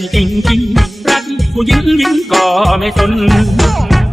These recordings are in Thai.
จริงจริงๆรักผู้หญิงหญิงก็ไม่สน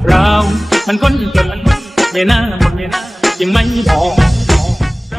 เรามันคนจนไม่น่าหมดไม่น่ายังไม่พอ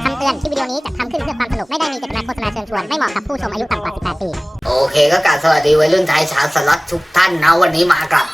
คำเตือนคลิปวิดีโอนี้จัดทำขึ้นเพื่อความสนุกไม่ได้มีเจตนาโฆษณาเชิญชวน ไม่เหมาะกับผู้ชมอายุต่ำกว่า 18 ปี โอเคก็กาบสวัสดีวัยรุ่นไทยชาวสล็อตทุกท่านนะวันนี้มากับ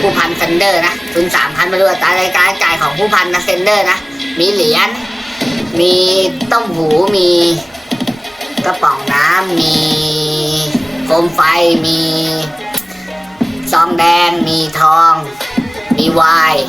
ผู้พันเซนเดอร์นะทุนสามพันมาดูอัตารายการจ่ายของผู้พันนะเซนเดอร์นะ มีเหรียญมีต้มหูมีกระป๋องน้ำมี โคมไฟมีซองแดงมีทอง มีไวน์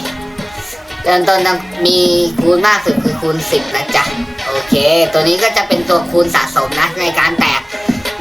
เริ่มต้นต้องมีคูณมากสุดคือคูณสิบนะจ๊ะโอเค ตัวนี้ก็จะเป็นตัวคูณสะสมนะในการแตก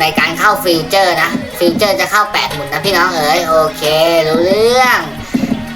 ในการเข้าฟิวเจอร์นะฟิวเจอร์จะเข้าแปดหมุนนะพี่น้องเอ๋ยโอเครู้เรื่อง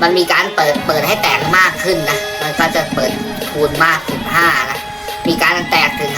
มันมีการเปิดเปิดให้แตกมากขึ้นนะมันก็จะเปิดคูณมากถึงห้านะมีการแตกถึง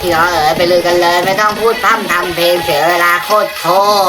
พี่น้องเอ๋ยไปเลยกันเลย ไม่ต้องพูดพร่ำทำเพลงเสียเวลาโคตรโค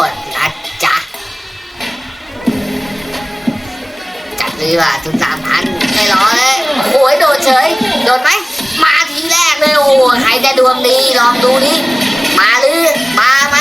ตรนะจ๊ะจัดเลยว่ะถึงสามพันไม่รอเลยโอ้โหโดดเฉย โดดไหมมาทีแรกเลยโอ้ใครจะดวงดีลองดูดิมาหรือมาไหม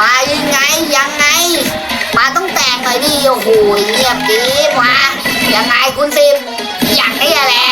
มายังไงยังไง มาต้องแต่งหน่อยดิโอ้โหเงียบดีมายังไงคุณสิบอย่างนี้แหละ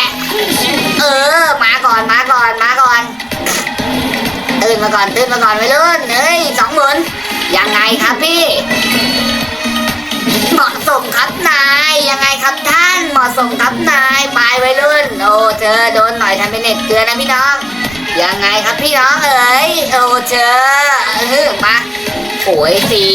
เออ มาก่อนมาก่อนมาก่อน ตื่นมาก่อนตื่นมาก่อนไปรุ่นเฮ้ยสองหมื่นยังไงครับพี่ เหมาะสมครับนายยังไงครับท่านเหมาะสมครับนายปลายวัยรุ่น โอ้เธอโดนหน่อยทำเป็นเน็ตเกลือนะพี่น้อง ยังไงครับพี่น้องเอ๋ยโอ้เธอเออมาโอ้ยสี่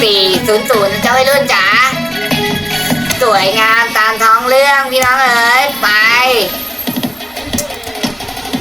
สี่ศูนย์ศูนย์เจ้าวัยรุ่นจ๋าสวยงามตามท้องเรื่องพี่น้องเอ๋ยไป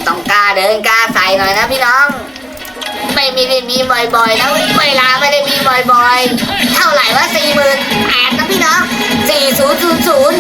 ต้องกล้าเดินกล้า หน่อยนะพี่น้อง ไม่มีได้มีบ่อยๆนะเวลาไม่ได้มีบ่อยๆ เท่าไหร่ว่าสี่หมื่นแปดนะพี่น้องสี่ศูนย์ศูนย์ศูนย์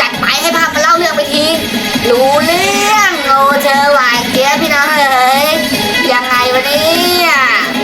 จัดไปให้ภาพมาเล่าเรื่องไปที รู้เรื่องโอ้เธอหวานเจี๊ยพี่น้องเอ๋ยยังไงวันนี้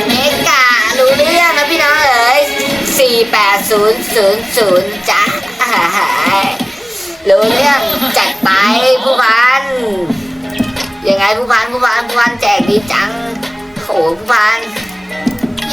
เมการู้เรื่องนะพี่น้องเอ๋ยสี่แปดศูนย์ศูนย์ศูนย์จ้ะรู้เรื่องจัดไปผู้พันยังไง ผู้พันผู้พันผู้พันแจกดีจังโอ้ผู้พัน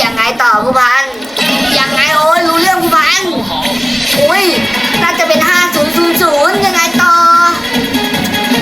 ยังไงต่อผู้พันยังไงโอ้ยรู้เรื่องผู้พันอุ้ยน่าจะเป็นห้าศูนย์ศูนย์ศูนย์ยังไงต่อ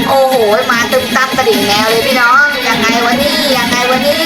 โอ้โหมาตึมตั้มกระดิ่งแมวเลยพี่น้องยังไงวันนี้ยังไงวันนี้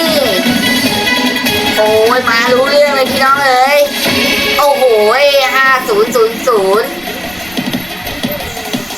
โอ้ยมารู้เรื่องเลยพี่น้องเอ้ยโอ้โหห้าศูนย์ศูนย์ศูนย์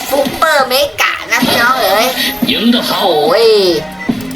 ฟุปเปอร์เมก นะพี่น้องเอ้ย赢得โอ้ย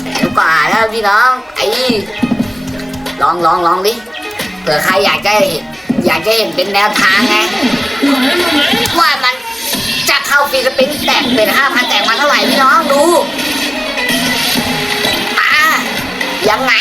แสนกว่าแล้วพี่น้องไอ้ลองลองลองดิเผื่อใครอยากจะเห็นอยากจะเห็นเป็นแนวทางไงว่ามันจะเข้าฟิลิปปินส์แตกเป็นห้าพันแตกมาเท่าไหร่พี่น้องดูมายังไง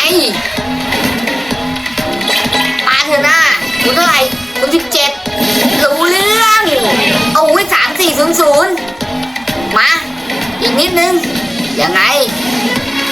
มาเถอะนะคุณเท่าไหร่คุณสิบเจ็ดรู้เรื่องโอ้ยสามสี่ศูนย์ศูนย์มา อีกนิดนึง ยังไง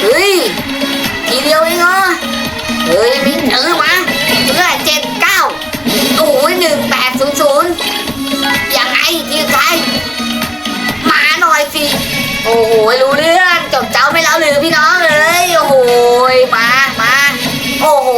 เฮ้ย ทีเดียวเองเหรอ เฮ้ยนี่เออมาเพื่อเจ็ดเก้าโอ้ยหนึ่งแปดศูนย์ศูนย์ยังไงทีใครมาหน่อยสิ โอ้โห รู้เรื่องจบเจ้าไม่เล่าหรือพี่น้องเลย โอ้โห มา มา โอ้โห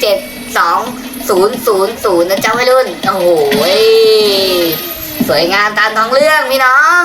เจ็ดสองศูนย์ศูนย์ศูนย์นะเจ้าวัยรุ่น โอ้โห สวยงามตามท้องเรื่องพี่น้อง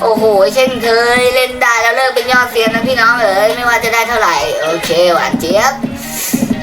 โอ้โหเช่นเคยเล่นได้แล้วเลิกเป็นยอดเซียนนะพี่น้องเอ๋ยไม่ว่าจะได้เท่าไหร่ โอเคหวานเจี๊ยบ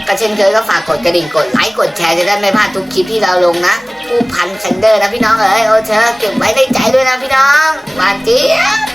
ก็เช่นเคยก็ฝากกดกระดิ่งกดไลค์กดแชร์จะได้ไม่พลาดทุกคลิปที่เราลงนะผู้พันเซนเดอร์นะพี่น้องเอ๋ยโอเธอเก็บไว้ในใจด้วยนะพี่น้องหวานเจี๊ยบ